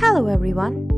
Hello everyone.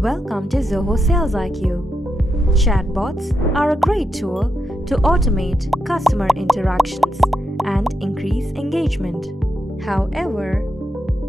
Welcome to Zoho SalesIQ. Chatbots are a great tool to automate customer interactions and increase engagement. However,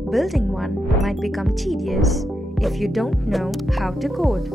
building one might become tedious if you don't know how to code.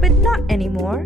But not anymore.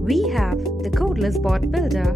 We have the Codeless Bot Builder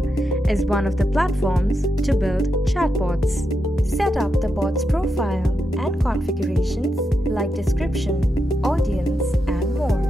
as one of the platforms to build chatbots. Set up the bot's profile and configurations like description, audience, and more.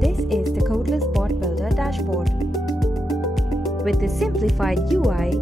This is the Codeless Bot Builder dashboard. With the simplified UI,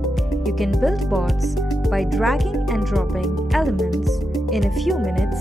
you can build bots by dragging and dropping elements in a few minutes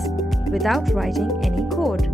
without writing any code.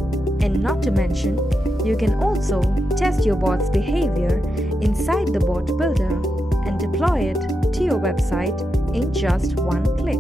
And not to mention, you can also test your bot's behavior inside the bot builder and deploy it to your website in just one click.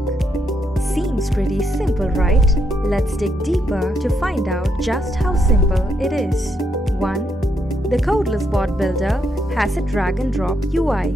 Seems pretty simple, right? Let's dig deeper to find out just how simple it is. 1. The Codeless Bot Builder has a drag and drop UI.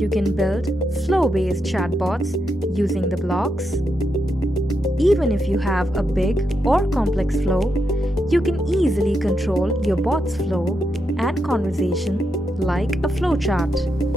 You can build flow based chatbots using the blocks. Even if you have a big or complex flow, you can easily control your bot's flow and conversation like a flowchart.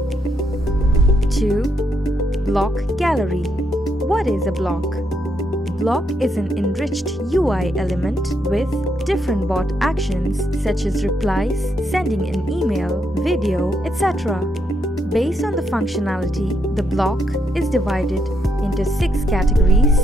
2. Block Gallery. What is a block? Block is an enriched UI element with different bot actions such as replies, sending an email, video, etc. Based on the functionality, the block is divided into six categories.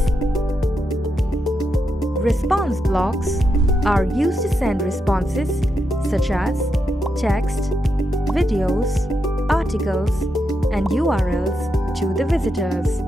Response blocks are used to send responses such as text, videos, articles, and URLs to the visitors.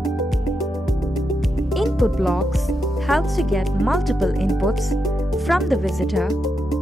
Input blocks helps to get multiple inputs from the visitor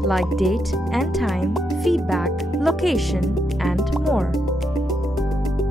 like date and time, feedback, location, and more.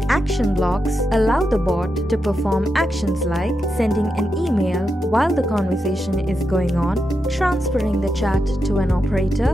Action blocks allow the bot to perform actions like sending an email while the conversation is going on, transferring the chat to an operator,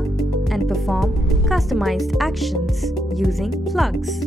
and perform customized actions using plugs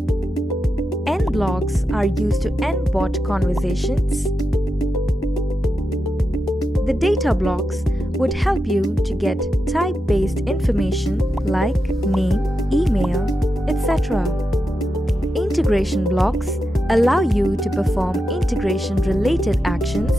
blocks are used to end bot conversations. The data blocks would help you to get type-based information like name, email, etc. Integration blocks allow you to perform integration-related actions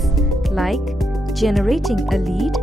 like generating a lead,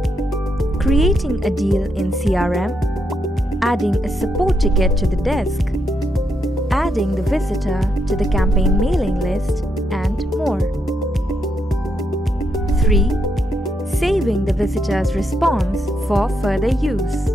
creating a deal in CRM, adding a support ticket to the desk, adding the visitor to the campaign mailing list, and more. 3. Saving the visitor's response for further use.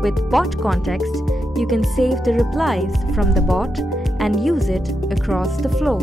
With bot context, you can save the replies from the bot and use it across the flow.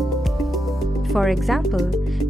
For example,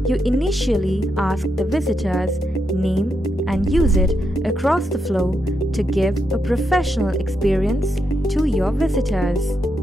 you initially ask the visitor's name and use it across the flow to give a professional experience to your visitors.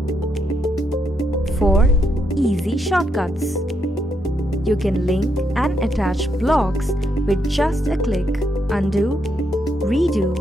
4. Easy shortcuts. You can link and attach blocks with just a click, undo, redo,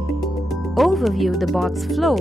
overview the bot's flow,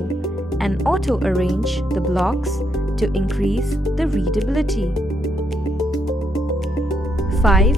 and auto arrange the blocks to increase the readability. 5.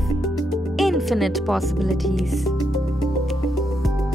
Infinite possibilities.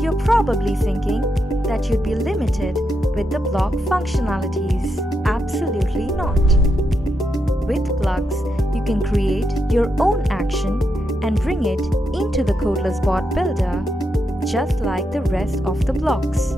You're probably thinking that you'd be limited with the block functionalities. Absolutely not. With plugs, you can create your own action and bring it into the Codeless Bot Builder, just like the rest of the blocks.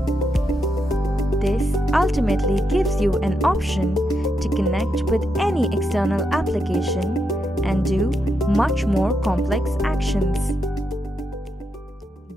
This ultimately gives you an option to connect with any external application and do much more complex actions.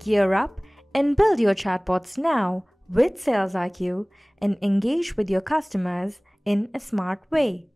Gear up and build your chatbots now with SalesIQ and engage with your customers in a smart way.